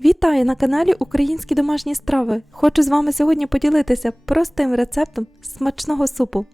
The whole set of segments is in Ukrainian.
Вітаю на каналі Українські домашні страви. Хочу з вами сьогодні поділитися простим рецептом смачного супу.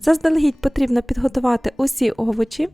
Заздалегідь потрібно підготувати усі овочі.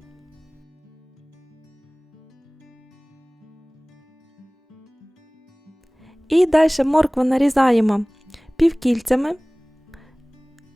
І далі моркву нарізаємо півкільцями.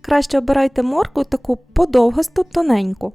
Краще обирайте моркву таку подовгосту тоненьку.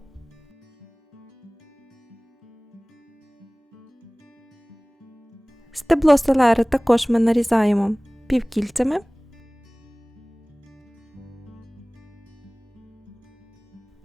Стебло селери також ми нарізаємо півкільцями.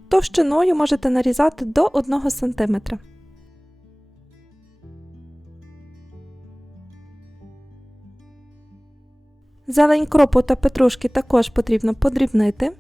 Товщиною можете нарізати до 1 см. Зелень кропу та петрушки також потрібно подрібнити.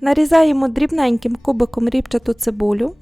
Нарізаємо дрібненьким кубиком рібчату цибулю.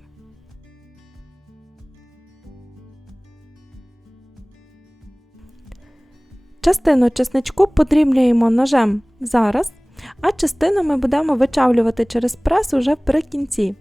Частину чесничку подрібнюємо ножем зараз, а частину ми будемо вичавлювати через прес уже при кінці.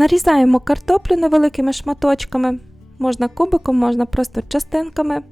Нарізаємо картоплю невеликими шматочками, можна кубиком, можна просто частинками,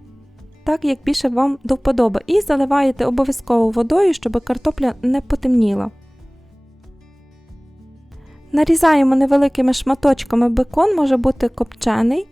так як більше вам до вподоби. І заливаєте обов'язково водою, щоб картопля не потемніла. Нарізаємо невеликими шматочками бекон, може бути копчений.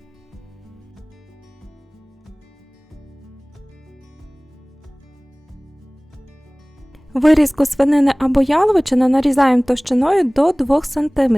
Вирізку свинини або яловичини нарізаємо товщиною до 2 см.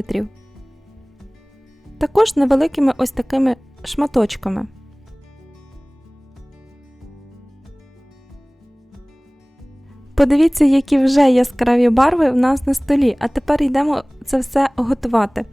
Також невеликими ось такими шматочками. Подивіться, які вже яскраві барви в нас на столі, а тепер йдемо це все готувати.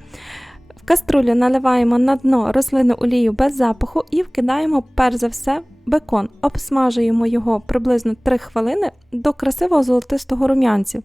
В каструлю наливаємо на дно рослинну олію без запаху і вкидаємо перш за все бекон. Обсмажуємо його приблизно 3 хвилини до красивого золотистого рум'янцю.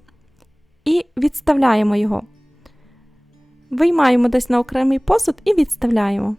І відставляємо його. Виймаємо десь на окремий посуд і відставляємо.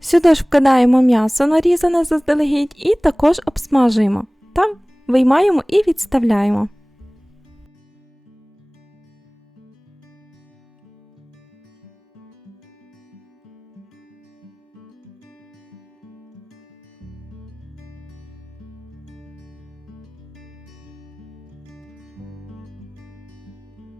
Сюди ж вкидаємо м'ясо нарізане заздалегідь і також обсмажуємо. Та виймаємо і відставляємо.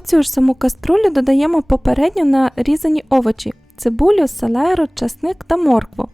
У цю ж саму каструлю додаємо попередньо нарізані овочі цибулю, селеру, часник та моркву.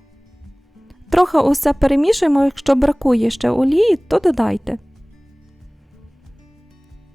Трохи усе перемішуємо, якщо бракує ще олії, то додайте.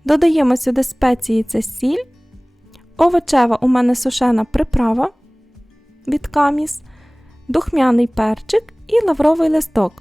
Додаємо сюди спеції це сіль, овочева у мене сушена приправа від каміс, духмяний перчик і лавровий листок.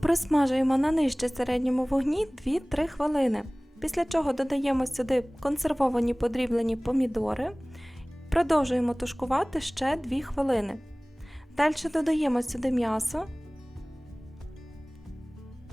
Просмажуємо на нижче середньому вогні 2-3 хвилини. Після чого додаємо сюди консервовані подріблені помідори, продовжуємо тушкувати ще 2 хвилини. Далі додаємо сюди м'ясо,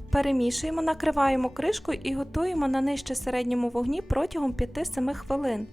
перемішуємо, накриваємо кришкою і готуємо на нижче середньому вогні протягом 5-7 хвилин.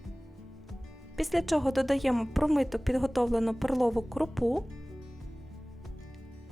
Після чого додаємо промиту підготовлену перлову крупу,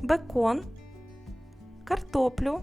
бекон, картоплю.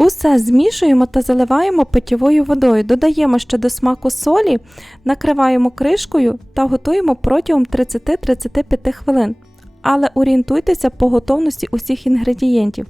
Усе змішуємо та заливаємо питьовою водою. Додаємо ще до смаку солі, накриваємо кришкою та готуємо протягом 30-35 хвилин. Але орієнтуйтеся по готовності усіх інгредієнтів.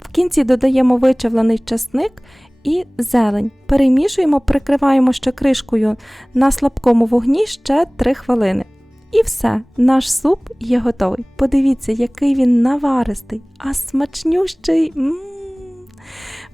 В кінці додаємо вичавлений часник і зелень. Перемішуємо, прикриваємо ще кришкою на слабкому вогні ще 3 хвилини. І все, наш суп є готовий. Подивіться, який він наваристий, а смачнющий. М -м -м.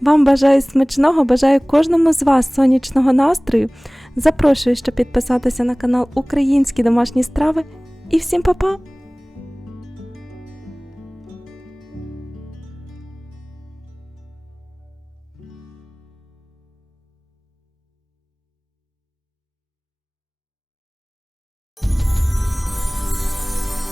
Вам бажаю смачного, бажаю кожному з вас сонячного настрою. Запрошую, щоб підписатися на канал Українські домашні страви. І всім па-па!